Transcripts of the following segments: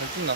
잘 찍나?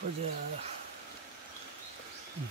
我这嗯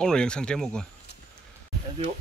오늘 영상 제목은 안녕하세요.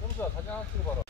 형수야 사진 하나 찍어봐라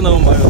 비가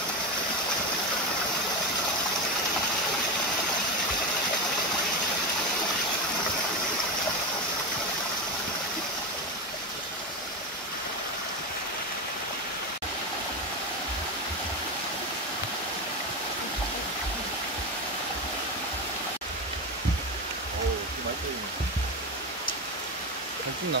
찍나?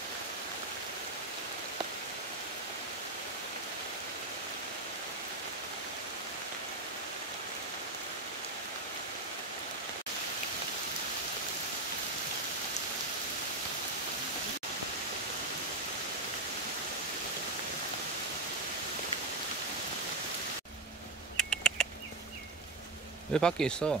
왜 밖에 있어?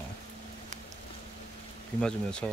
비 맞으면서.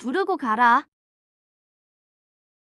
부르고 가라.